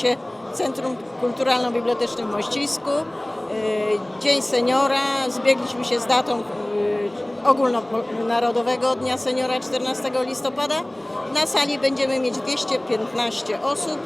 się Centrum Kulturalno-Bibliotecznym w Mościsku. E, Dzień Seniora, zbiegliśmy się z datą e, ogólnonarodowego Dnia Seniora 14 listopada. Na sali będziemy mieć 215 osób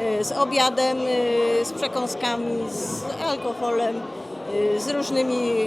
e, z obiadem, z przekąskami, z alkoholem, z różnymi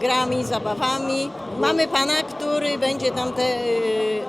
grami, zabawami. Mamy pana, który będzie tam te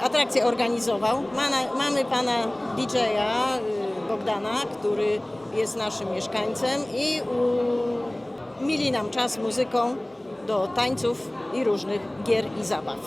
atrakcje organizował. Mamy pana DJ-a Bogdana, który jest naszym mieszkańcem i umili nam czas muzyką do tańców i różnych gier i zabaw.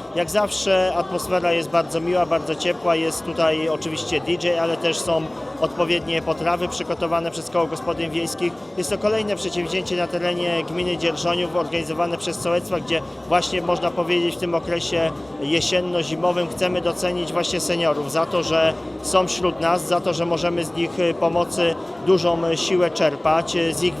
Jak zawsze atmosfera jest bardzo miła, bardzo ciepła. Jest tutaj oczywiście DJ, ale też są odpowiednie potrawy przygotowane przez koło gospodyń wiejskich. Jest to kolejne przedsięwzięcie na terenie gminy Dzierżoniów organizowane przez sołectwa, gdzie właśnie można powiedzieć w tym okresie jesienno-zimowym chcemy docenić właśnie seniorów za to, że są wśród nas, za to, że możemy z nich y, pomocy dużą siłę czerpać, y, z ich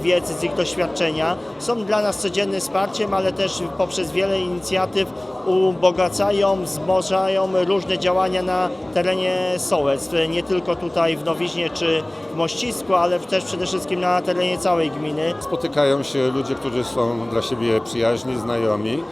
wiedzy, z ich doświadczenia. Są dla nas codziennym wsparciem, ale też poprzez wiele inicjatyw ubogacają, wzmożają różne działania na terenie sołectw, nie tylko tutaj w Nowiźnie czy w Mościsku, ale też przede wszystkim na terenie całej gminy. Spotykają się ludzie, którzy są dla siebie przyjaźni, znajomi,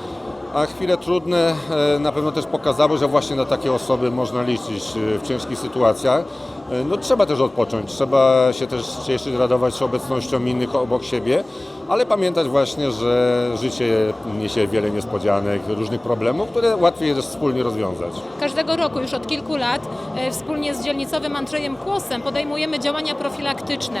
a chwile trudne e, na pewno też pokazały, że właśnie na takie osoby można liczyć e, w ciężkich sytuacjach. E, No, trzeba też odpocząć, trzeba się też cieszyć, radować obecnością innych obok siebie, ale pamiętać właśnie, że życie niesie wiele niespodzianek, różnych problemów, które łatwiej jest wspólnie rozwiązać. Każdego roku już od kilku lat e, wspólnie z dzielnicowym Andrzejem Kłosem podejmujemy działania profilaktyczne.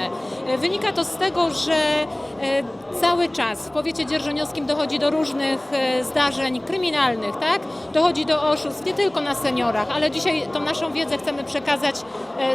E, Wynika to z tego, że cały czas w powiecie dzierżoniowskim dochodzi do różnych zdarzeń kryminalnych, tak? Dochodzi do oszustw nie tylko na seniorach, ale dzisiaj tą naszą wiedzę chcemy przekazać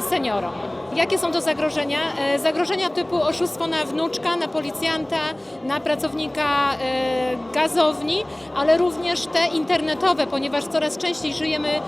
seniorom. Jakie są to zagrożenia? E, Zagrożenia typu oszustwo na wnuczka, na policjanta, na pracownika e, gazowni, ale również te internetowe, ponieważ coraz częściej żyjemy e,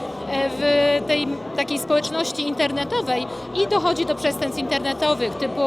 w tej takiej społeczności internetowej i dochodzi do przestępstw internetowych typu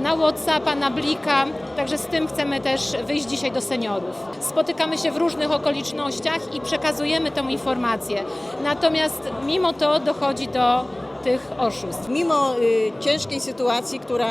na Whatsappa, na Blika, także z tym chcemy też wyjść dzisiaj do seniorów. Spotykamy się w różnych okolicznościach i przekazujemy tę informację. Natomiast mimo to dochodzi do tych oszustw. Mimo y, ciężkiej sytuacji, która,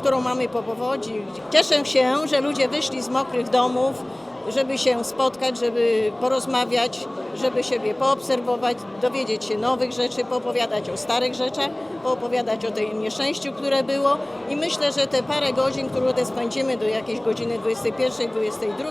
którą mamy po powodzi, cieszę się, że ludzie wyszli z mokrych domów, żeby się spotkać, żeby porozmawiać, żeby siebie poobserwować, dowiedzieć się nowych rzeczy, poopowiadać o starych rzeczach, poopowiadać o tym nieszczęściu, które było. I myślę, że te parę godzin, które spędzimy do jakiejś godziny 21, 22,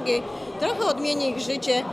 trochę odmieni ich życie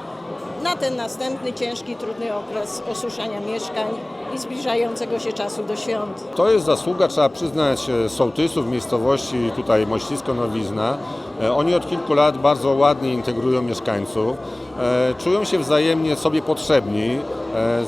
na ten następny ciężki, trudny okres osuszania mieszkań i zbliżającego się czasu do świąt. To jest zasługa, trzeba przyznać, e, sołtysów miejscowości tutaj Mościsko Nowizna. E, Oni od kilku lat bardzo ładnie integrują mieszkańców. E, Czują się wzajemnie sobie potrzebni,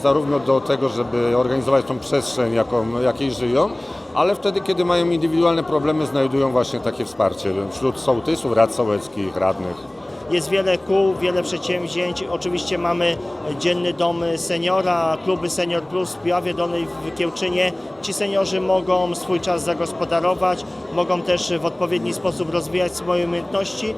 zarówno do tego, żeby organizować tą przestrzeń, jaką, jakiej żyją, ale wtedy, kiedy mają indywidualne problemy, znajdują właśnie takie wsparcie wśród sołtysów, rad sołeckich, radnych. Jest wiele kół, wiele przedsięwzięć. Oczywiście mamy dzienny dom seniora, kluby Senior Plus w Piławie Dolnej w Kiełczynie. Ci seniorzy mogą swój czas zagospodarować, mogą też w odpowiedni sposób rozwijać swoje umiejętności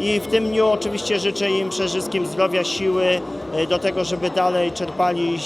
i w tym dniu oczywiście życzę im przede wszystkim zdrowia, siły e, do tego, żeby dalej czerpali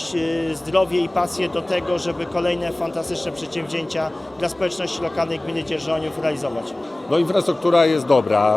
e, zdrowie i pasję do tego, żeby kolejne fantastyczne przedsięwzięcia dla społeczności lokalnej gminy Dzierżoniów realizować. No infrastruktura jest dobra.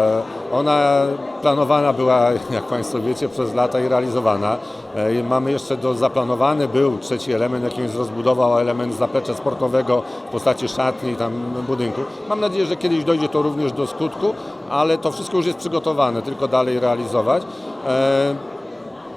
Ona planowana była, jak Państwo wiecie, przez lata i realizowana. E, Mamy jeszcze do, zaplanowany był trzeci element, jakim jest rozbudowa, element zaplecza sportowego w postaci szatni i tam budynku. Mam nadzieję, że kiedyś dojdzie to również do skutku, ale to wszystko już jest przygotowane, tylko dalej realizować.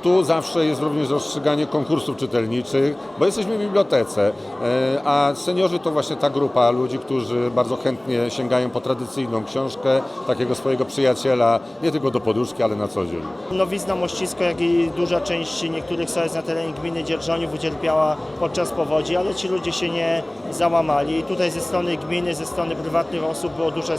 Tu zawsze jest również rozstrzyganie konkursów czytelniczych, bo jesteśmy w bibliotece, e, a seniorzy to właśnie ta grupa ludzi, którzy bardzo chętnie sięgają po tradycyjną książkę, takiego swojego przyjaciela, nie tylko do poduszki, ale na co dzień. Nowizna Mościsko, jak i duża część niektórych sołec na terenie gminy Dzierżoniów ucierpiała podczas powodzi, ale ci ludzie się nie załamali. Tutaj ze strony gminy, ze strony prywatnych osób było duże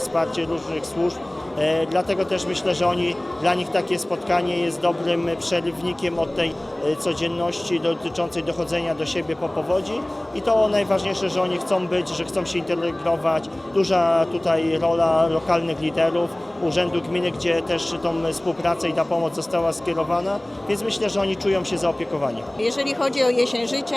wsparcie różnych służb. E, Dlatego też myślę, że oni, dla nich takie spotkanie jest dobrym przerywnikiem od tej e, codzienności dotyczącej dochodzenia do siebie po powodzi i to najważniejsze, że oni chcą być, że chcą się integrować. Duża tutaj rola lokalnych liderów, Urzędu Gminy, gdzie też tą współpracę i ta pomoc została skierowana, więc myślę, że oni czują się zaopiekowani. Jeżeli chodzi o jesień życia,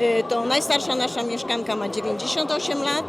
y, to najstarsza nasza mieszkanka ma 98 lat,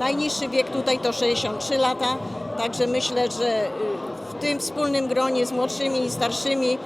najniższy wiek tutaj to 63 lata, także myślę, że y, w tym wspólnym gronie z młodszymi i starszymi y,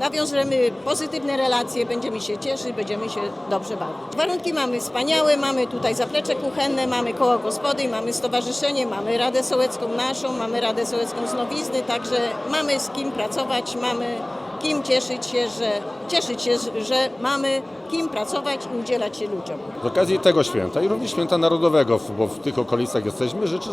nawiążemy pozytywne relacje, będziemy się cieszyć, będziemy się dobrze bawić. Warunki mamy wspaniałe, mamy tutaj zaplecze kuchenne, mamy koło gospody, mamy stowarzyszenie, mamy Radę Sołecką naszą, mamy Radę Sołecką z Nowizny, także mamy z kim pracować, mamy kim cieszyć się, że, cieszyć się, że mamy kim pracować i udzielać się ludziom. Z okazji tego święta i również święta narodowego, bo w tych okolicach jesteśmy, życzę,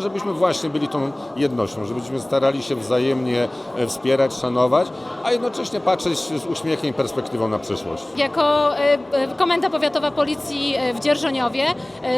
żebyśmy właśnie byli tą jednością, żebyśmy starali się wzajemnie e, wspierać, szanować, a jednocześnie patrzeć z uśmiechem i perspektywą na przyszłość. Jako e, e, Komenda Powiatowa Policji w Dzierżoniowie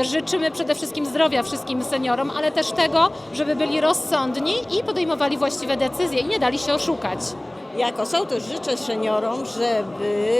życzymy przede wszystkim zdrowia wszystkim seniorom, ale też tego, żeby byli rozsądni i podejmowali właściwe decyzje i nie dali się oszukać. Jako sołtys życzę seniorom, żeby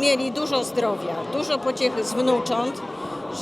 mieli dużo zdrowia, dużo pociechy z wnucząt,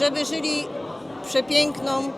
żeby żyli przepiękną,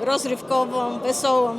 rozrywkową, wesołą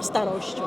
starością.